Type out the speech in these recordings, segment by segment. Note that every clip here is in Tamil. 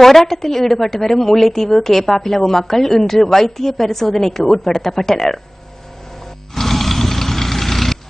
போராட்டத்தில் ஈடுபட்டு வரும் முல்லைத்தீவு கேப்பாப்பிலவு மக்கள் இன்று வைத்திய பரிசோதனைக்கு உட்படுத்தப்பட்டனர்.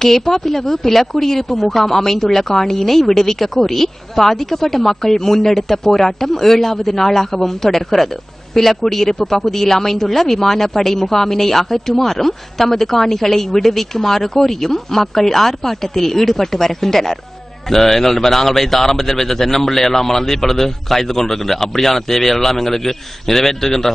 கேப்பாப்பிலவு பிலக்குடியிருப்பு முகாம் அமைந்துள்ள காணியினை விடுவிக்க கோரி பாதிக்கப்பட்ட மக்கள் முன்னெடுத்த போராட்டம் ஏழாவது நாளாகவும் தொடர்கிறது. பிலக்குடியிருப்பு பகுதியில் அமைந்துள்ள விமானப்படை முகாமினை அகற்றுமாறும் தமது காணிகளை விடுவிக்குமாறு கோரியும் மக்கள் ஆர்ப்பாட்டத்தில் ஈடுபட்டு வருகின்றனர். எங்கள் இப்ப நாங்கள் வைத்த ஆரம்பத்தில் வைத்த தென்னம்பிள்ளை எல்லாம் வளர்ந்து இப்பொழுது காய்த்து கொண்டிருக்கின்ற அப்படியான தேவைகள் எல்லாம் எங்களுக்கு நிறைவேற்றுகின்ற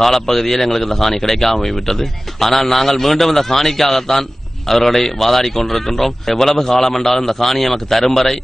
காலப்பகுதியில் எங்களுக்கு இந்த காணி கிடைக்காம போய்விட்டது ஆனால் நாங்கள் மீண்டும் இந்த காணிக்காகத்தான் அவர்களை வாதாடி கொண்டிருக்கின்றோம். எவ்வளவு காலம் என்றாலும் இந்த காணி நமக்கு தரும் வரை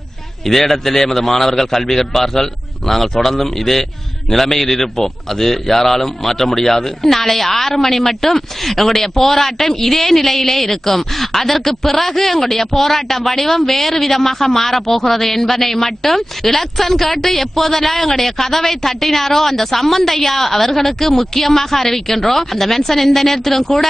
இதே இடத்திலே எமது மாணவர்கள் கல்வி கற்பார்கள். நாங்கள் தொடர்ந்தும் இதே நிலைமையில் இருப்போம். அது யாராலும் மாற்ற முடியாது. நாளை ஆறு மணி மட்டும் எங்களுடைய போராட்டம் இதே நிலையிலே இருக்கும். அதற்கு பிறகு எங்களுடைய போராட்ட வடிவம் வேறு விதமாக மாறப்போகிறது என்பதை மட்டும் இலக்ஷன் கேட்டு எப்போதெல்லாம் எங்களுடைய கதவை தட்டினாரோ அந்த சம்பந்தையா அவர்களுக்கு முக்கியமாக அறிவிக்கின்றோம். அந்த மென்சன் இந்த நேரத்திலும் கூட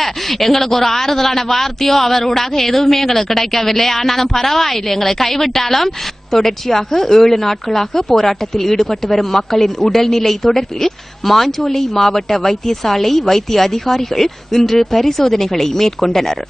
எங்களுக்கு ஒரு ஆறுதலான வார்த்தையோ அவர் ஊடாக எதுவுமே எங்களுக்கு கிடைக்கவில்லை. ஆனாலும் பரவாயில்லை. எங்களை கைவிட்டாலும் தொடர்ச்சியாக ஏழு நாட்களாக போராட்டத்தில் ஈடுபட்டு வரும் மக்களின் உடல்நிலை தொடர்பில் மாஞ்சோலை மாவட்ட வைத்தியசாலை வைத்திய அதிகாரிகள் இன்று பரிசோதனைகளை மேற்கொண்டனர்.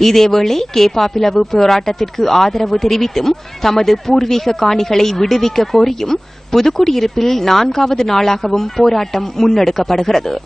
இதேவேளை கேப்பாப்பிலவு போராட்டத்திற்கு ஆதரவு தெரிவித்தும் தமது பூர்வீக காணிகளை விடுவிக்க கோரியும் புதுக்குடியிருப்பில் நான்காவது நாளாகவும் போராட்டம் முன்னெடுக்கப்படுகிறது.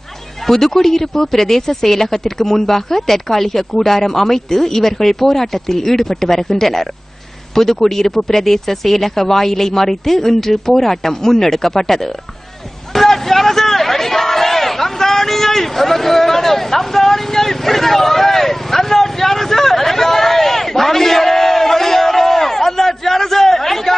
புதுக்குடியிருப்பு பிரதேச செயலகத்திற்கு முன்பாக தற்காலிக கூடாரம் அமைத்து இவர்கள் போராட்டத்தில் ஈடுபட்டு வருகின்றனர். புதுக்குடியிருப்பு பிரதேச செயலக வாயிலை மறித்து இன்று போராட்டம் முன்னெடுக்கப்பட்டது.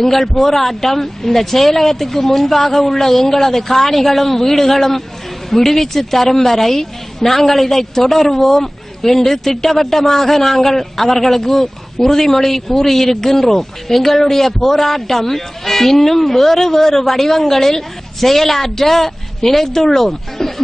எங்கள் போராட்டம் இந்த செயலகத்துக்கு முன்பாக உள்ள எங்களது காணிகளும் வீடுகளும் விடுவித்து தரும் வரை நாங்கள் இதை தொடருவோம் என்று திட்டவட்டமாக நாங்கள் அவர்களுக்கு உறுதிமொழி கூறியிருக்கின்றோம். எங்களுடைய போராட்டம் இன்னும் வேறு வேறு வடிவங்களில் செயலாற்ற நினைத்துள்ளோம்.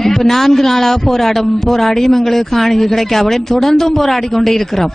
இப்போ நான்கு நாளாக போராடம் போராடியும் எங்களுக்கு காணி கிடைக்காமலே தொடர்ந்தும் போராடி கொண்டே இருக்கிறோம்.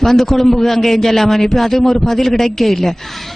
வந்து கொழும்புக்கு அங்கே செல்லாம அனுப்பி அதுவும் ஒரு பதில் கிடைக்க இல்லை.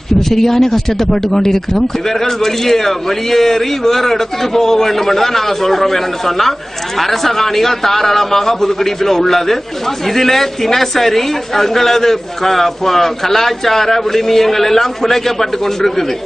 இப்போ சரியான கஷ்டத்தைப்பட்டு கொண்டு இருக்கிறோம் இவர்கள் வெளியே வெளியேறி வேறு இடத்துக்கு போக வேண்டும் என்று தான் நாங்கள் சொல்றோம். என்னன்னு சொன்னா அரச காணிகள் தாராளமாக புதுக்குடிப்பில் உள்ளது. இதிலே தினசரி எங்களது க- கலாச்சார விழுமியங்கள் எல்லாம் குலைக்கப்பட்டு கொண்டிருக்குது.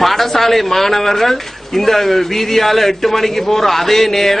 பாடசாலை மாணவர்கள் இந்த வீதியால எட்டு மணிக்கு போற அதே நேரம்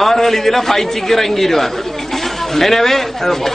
அவர்கள் இதில் பயிற்சிக்கு இறங்கிடுவார்கள் எனவே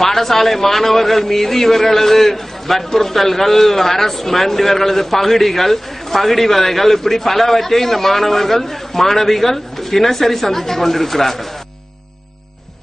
பாடசாலை மாணவர்கள் மீது இவர்களது வற்புறுத்தல்கள் ஹரஸ்மெண்ட் இவர்களது பகுடிகள் பகுடி வதைகள் இப்படி பலவற்றை இந்த மாணவர்கள் மாணவிகள் தினசரி சந்தித்துக் கொண்டிருக்கிறார்கள்.